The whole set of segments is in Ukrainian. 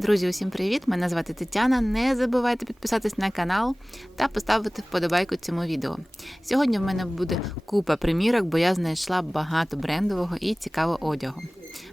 Друзі, усім привіт! Мене звати Тетяна. Не забувайте підписатись на канал та поставити вподобайку цьому відео. Сьогодні в мене буде купа примірок, бо я знайшла багато брендового і цікавого одягу.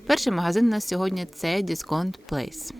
Перший магазин у нас сьогодні це Discount Place.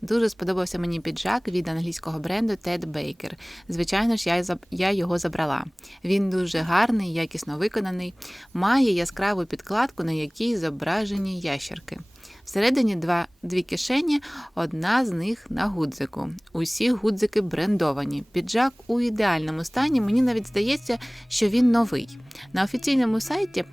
Дуже сподобався мені піджак від англійського бренду Ted Baker. Звичайно ж, я, його забрала. Він дуже гарний, якісно виконаний, має яскраву підкладку, на якій зображені ящерки. Всередині два, дві кишені, одна з них на гудзику. Усі гудзики брендовані. Піджак у ідеальному стані. Мені навіть здається, що він новий. На офіційному сайті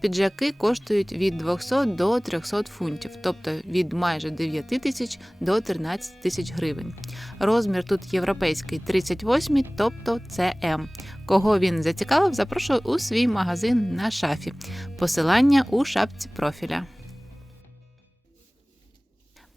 піджаки коштують від 200 до 300 фунтів, тобто від майже 9 тисяч до 13 тисяч гривень. Розмір тут європейський 38, тобто це М. Кого він зацікавив, запрошую у свій магазин на шафі. Посилання у шапці профіля.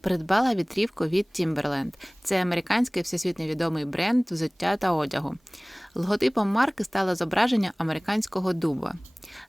Придбала вітрівку від Timberland. Це американський всесвітньо відомий бренд взуття та одягу. Логотипом марки стало зображення американського дуба.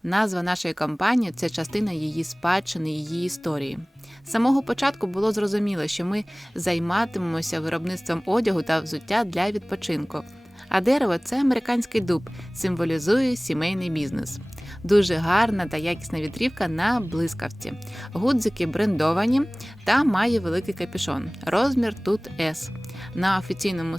Назва нашої компанії це частина її спадщини, її історії. З самого початку було зрозуміло, що ми займатимемося виробництвом одягу та взуття для відпочинку. А дерево це американський дуб, символізує сімейний бізнес. Дуже гарна та якісна вітрівка на блискавці. Гудзики брендовані та має великий капюшон. Розмір тут S. На офіційному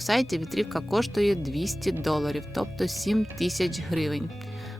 сайті вітрівка коштує 200 доларів, тобто 7 тисяч гривень.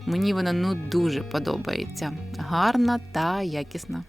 Мені вона ну дуже подобається. Гарна та якісна.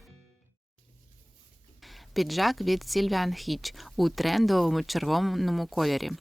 Піджак від Sylvian Hitch у трендовому червоному кольорі.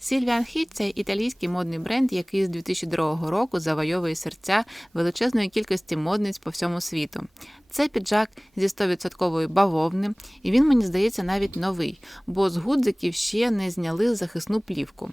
Sylvian Hitch – це італійський модний бренд, який з 2002 року завойовує серця величезної кількості модниць по всьому світу. Це піджак зі 100% бавовни, і він, мені здається, навіть новий, бо з гудзиків ще не зняли захисну плівку.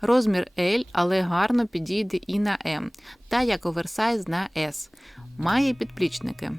Розмір L, але гарно підійде і на M, та як оверсайз на S. Має підплічники.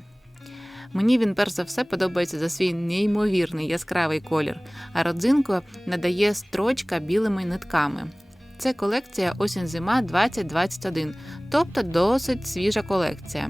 Мені він перш за все подобається за свій неймовірний яскравий колір, а родзинку надає строчка білими нитками. Це колекція осінь-зима 2021, тобто досить свіжа колекція.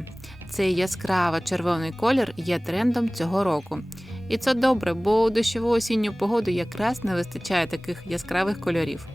Цей яскраво червоний колір є трендом цього року. І це добре, бо у дощову осінню погоду якраз не вистачає таких яскравих кольорів.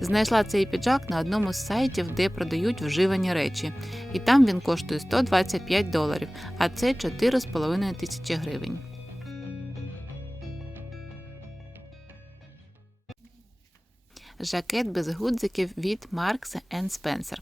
Знайшла цей піджак на одному з сайтів, де продають вживані речі, і там він коштує 125 доларів, а це 4,5 тисячі гривень. Жакет без гудзиків від Marks Spencer.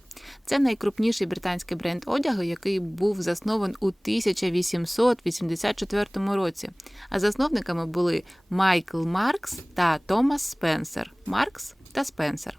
Це найкрупніший британський бренд одягу, який був заснований у 1884 році. А засновниками були Майкл Маркс та Томас Спенсер. Маркс та Спенсер.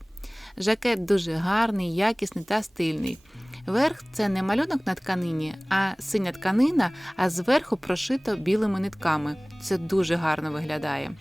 Жакет дуже гарний, якісний та стильний. Верх це не малюнок на тканині, а синя тканина, а зверху прошито білими нитками. Це дуже гарно виглядає.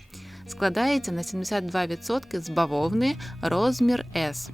Складається на 72% з бавовни, розмір S.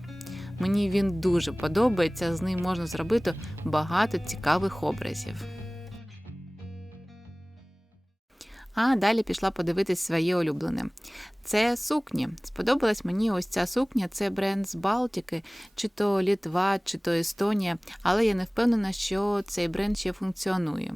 Мені він дуже подобається, з ним можна зробити багато цікавих образів. А далі пішла подивитись своє улюблене. Це сукні. Сподобалась мені ось ця сукня. Це бренд з Балтики, чи то Літва, чи то Естонія, але я не впевнена, що цей бренд ще функціонує.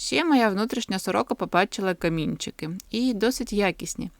Ще моя внутрішня сорока побачила камінчики і досить якісні.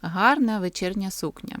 Гарна вечірня сукня.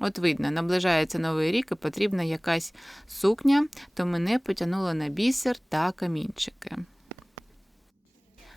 От видно, наближається новий рік і потрібна якась сукня, то мене потягнуло на бісер та камінчики.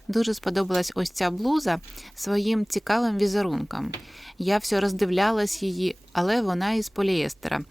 Дуже сподобалась ось ця блуза своїм цікавим візерунком. Я все роздивлялась її, але вона із поліестера.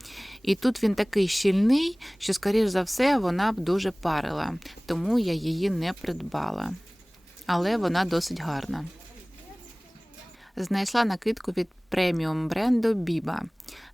І тут він такий щільний, що, скоріш за все, вона б дуже парила, тому я її не придбала. Але вона досить гарна. Знайшла накидку від преміум бренду Біба.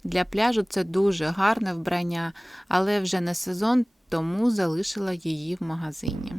Для пляжу це дуже гарне вбрання, але вже не сезон, тому залишила її в магазині.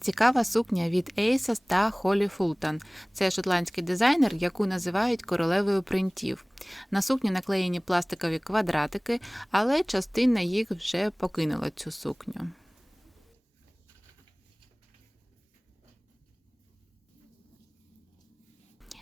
Цікава сукня від Asos та Холі Фултон. Це шотландський дизайнер, яку називають королевою принтів. На сукні наклеєні пластикові квадратики, але частина їх вже покинула цю сукню.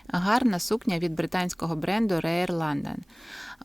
Гарна сукня від британського бренду Rare London.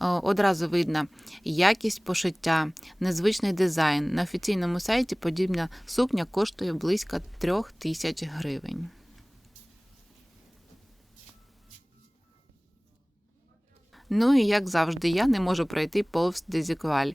Одразу видно якість пошиття, незвичний дизайн. На офіційному сайті подібна сукня коштує близько трьох тисяч гривень. Ну і як завжди, я не можу пройти повз дезікваль.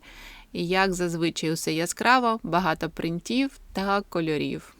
Як зазвичай усе яскраво, багато принтів та кольорів.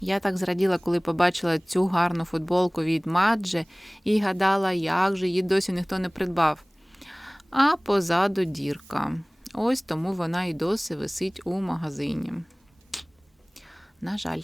Я так зраділа, коли побачила цю гарну футболку від Мадже і гадала, як же її досі ніхто не придбав. А позаду дірка. Ось тому вона і досі висить у магазині. На жаль.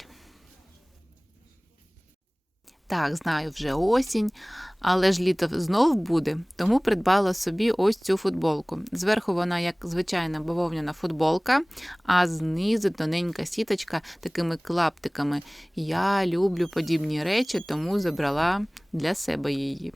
Так, знаю, вже осінь, але ж літо знов буде, тому придбала собі ось цю футболку. Зверху вона, як звичайна бавовняна футболка, а знизу тоненька сіточка такими клаптиками. Я люблю подібні речі, тому забрала для себе її.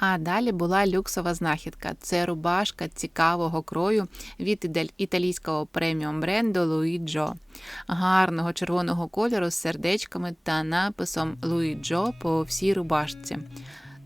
А далі була люксова знахідка. Це рубашка цікавого крою від італійського преміум бренду Louis Джо. Гарного червоного кольору з сердечками та написом Louis Джо по всій рубашці.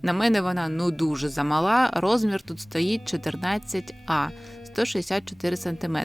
На мене вона ну дуже замала. Розмір тут стоїть 14А. 164 см.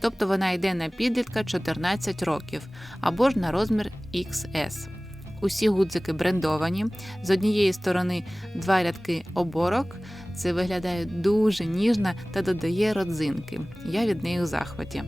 Тобто вона йде на підлітка 14 років або ж на розмір XS. Усі гудзики брендовані. З однієї сторони два рядки оборок. Це виглядає дуже ніжно та додає родзинки. Я від неї у захваті.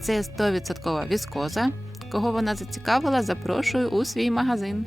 Це 100% віскоза. Кого вона зацікавила, запрошую у свій магазин.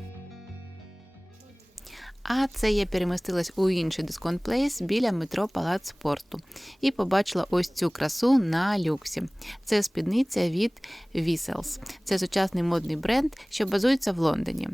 А це я перемістилась у інший дисконт плейс біля метро Палац спорту і побачила ось цю красу на люксі. Це спідниця від Віселс. Це сучасний модний бренд, що базується в Лондоні.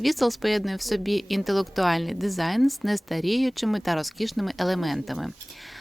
Віселс поєднує в собі інтелектуальний дизайн з нестаріючими та розкішними елементами.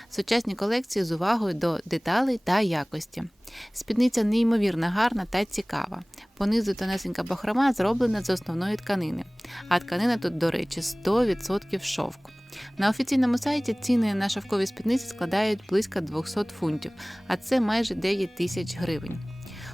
Сучасні колекції з увагою до деталей та якості. Спідниця неймовірно гарна та цікава. Понизу тонесенька бахрома зроблена з основної тканини, а тканина тут, до речі, 100% шовку. На офіційному сайті ціни на шовкові спідниці складають близько 200 фунтів, а це майже 9 тисяч гривень.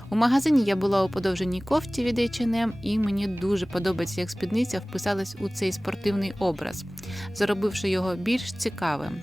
У магазині я була у подовженій кофті від H&M і мені дуже подобається, як спідниця вписалась у цей спортивний образ, зробивши його більш цікавим.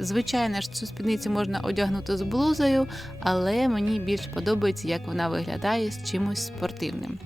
Звичайно ж, цю спідницю можна одягнути з блузою, але мені більш подобається, як вона виглядає з чимось спортивним.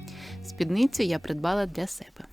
Спідницю я придбала для себе.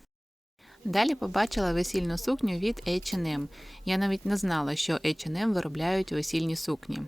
Далі побачила весільну сукню від H&M. Я навіть не знала, що H&M виробляють весільні сукні.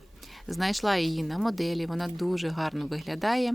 Знайшла її на моделі, вона дуже гарно виглядає,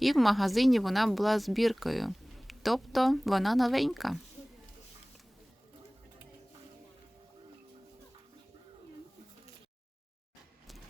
і в магазині вона була збіркою, тобто вона новенька.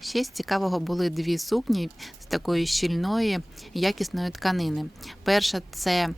Ще з цікавого були дві сукні з такої щільної, якісної тканини. Перша це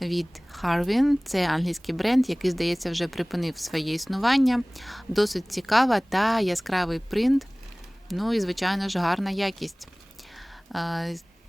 від Harvin, це англійський бренд, який, здається, вже припинив своє існування. Досить цікава та яскравий принт. Ну і, звичайно ж, гарна якість.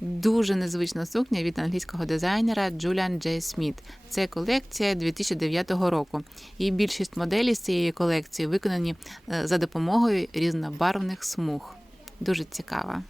Дуже незвична сукня від англійського дизайнера Julian J. Smith. Це колекція 2009 року. І більшість моделей з цієї колекції виконані е, за допомогою різнобарвних смуг. Дуже цікава.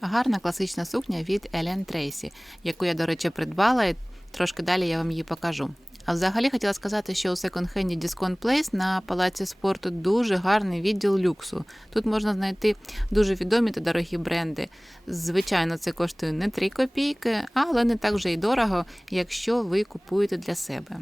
Гарна класична сукня від Елен Трейсі, яку я, до речі, придбала, і трошки далі я вам її покажу. А взагалі хотіла сказати, що у секонд-хенді Discount Place на палаці спорту дуже гарний відділ люксу. Тут можна знайти дуже відомі та дорогі бренди. Звичайно, це коштує не 3 копійки, але не так вже й дорого, якщо ви купуєте для себе.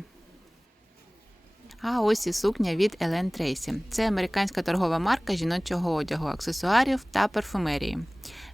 А ось і сукня від Елен Трейсі. Це американська торгова марка жіночого одягу, аксесуарів та парфумерії.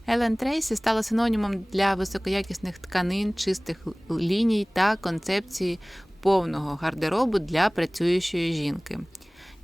Елен Трейсі стала синонімом для високоякісних тканин, чистих ліній та концепції повного гардеробу для працюючої жінки.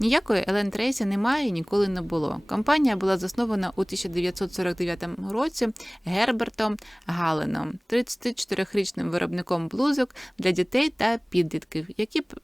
Ніякої Елен Трейсі немає і ніколи не було. Компанія була заснована у 1949 році Гербертом Галеном, 34-річним виробником блузок для дітей та підлітків,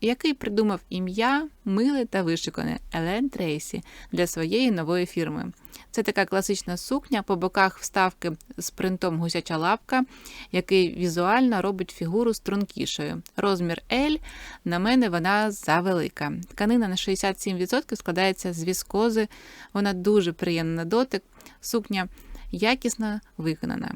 який придумав ім'я миле та вишикане Елен Трейсі для своєї нової фірми. Це така класична сукня, по боках вставки з принтом гусяча лапка, який візуально робить фігуру стрункішою. Розмір L, на мене вона завелика. Тканина на 67% складається з віскози, вона дуже приємна на дотик, сукня якісно виконана.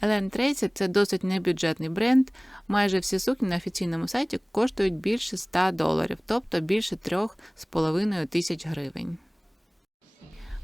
Елен Трейсі це досить небюджетний бренд. Майже всі сукні на офіційному сайті коштують більше 100 доларів, тобто більше 3,5 тисяч гривень.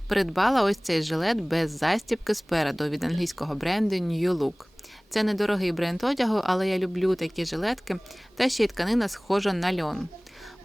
Придбала ось цей жилет без застібки спереду від англійського бренду New Look. Це недорогий бренд одягу, але я люблю такі жилетки, та ще й тканина схожа на льон.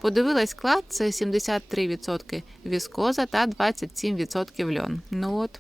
Подивилась склад, це 73% віскоза та 27% льон. Ну от.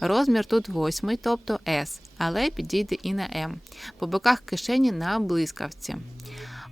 Розмір тут восьмий, тобто S, але підійде і на М. По боках кишені на блискавці.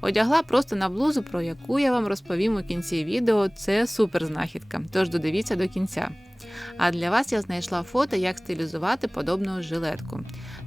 Одягла просто на блузу, про яку я вам розповім у кінці відео. Це супер знахідка, тож додивіться до кінця. А для вас я знайшла фото, як стилізувати подобну жилетку.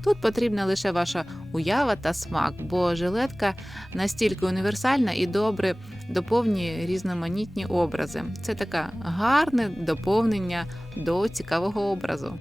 Тут потрібна лише ваша уява та смак, бо жилетка настільки універсальна і добре доповнює різноманітні образи. Це таке гарне доповнення до цікавого образу.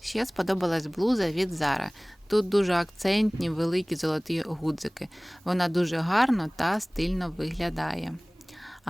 Ще сподобалась блуза від Zara. Тут дуже акцентні великі золоті гудзики. Вона дуже гарно та стильно виглядає.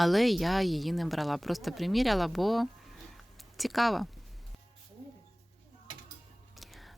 Але я її не брала, просто приміряла, бо цікава.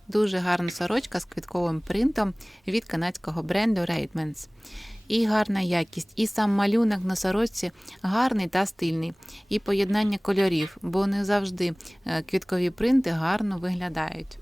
Дуже гарна сорочка з квітковим принтом від канадського бренду Raidmans. І гарна якість, і сам малюнок на сорочці гарний та стильний, і поєднання кольорів, бо не завжди е, квіткові принти гарно виглядають.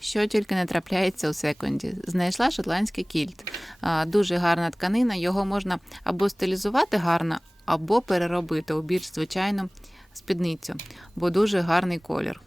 Що тільки не трапляється у секунді. Знайшла шотландський кільт. Дуже гарна тканина, його можна або стилізувати гарно, або переробити у більш звичайну спідницю, бо дуже гарний колір.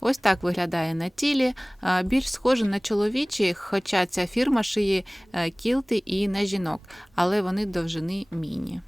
Ось так виглядає на тілі, більш схоже на чоловічі, хоча ця фірма шиє е, кілти і на жінок, але вони довжини міні.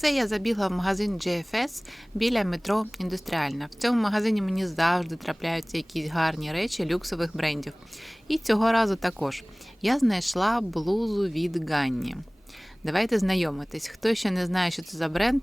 Це я забігла в магазин GFS біля метро Індустріальна. В цьому магазині мені завжди трапляються якісь гарні речі люксових брендів. І цього разу також я знайшла блузу від Ганні. Давайте знайомитись. Хто ще не знає, що це за бренд?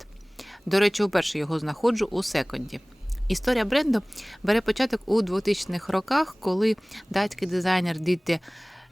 До речі, уперше його знаходжу у секонді. Історія бренду бере початок у 2000-х роках, коли датський дизайнер Діти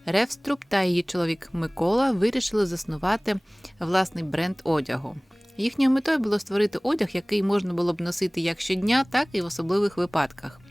Ревструб та її чоловік Микола вирішили заснувати власний бренд одягу. Їхньою метою було створити одяг, який можна було б носити як щодня, так і в особливих випадках.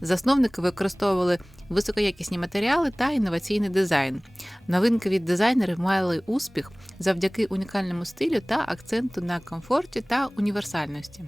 Засновники використовували високоякісні матеріали та інноваційний дизайн. Новинки від дизайнерів мали успіх завдяки унікальному стилю та акценту на комфорті та універсальності.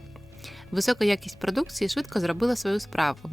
Висока якість продукції швидко зробила свою справу.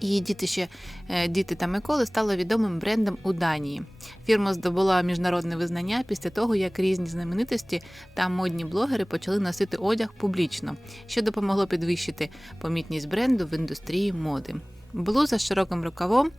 Її дітище е, діти та Миколи стало відомим брендом у Данії. Фірма здобула міжнародне визнання після того, як різні знаменитості та модні блогери почали носити одяг публічно, що допомогло підвищити помітність бренду в індустрії моди. Блуза з широким рукавом,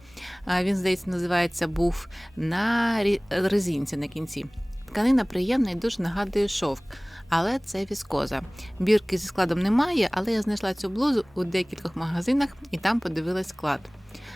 він, здається, називається був на резинці на кінці. Тканина приємна і дуже нагадує шовк, але це віскоза. Бірки зі складом немає, але я знайшла цю блузу у декількох магазинах і там подивилась склад.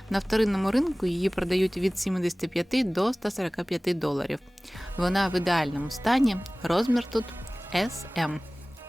На вторинному ринку її продають від 75 до 145 доларів. Вона в ідеальному стані, розмір тут SM.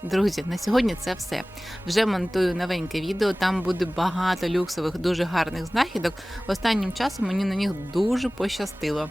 Друзі, на сьогодні це все. Вже монтую новеньке відео. Там буде багато люксових, дуже гарних знахідок. Останнім часом мені на них дуже пощастило.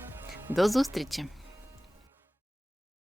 До зустрічі!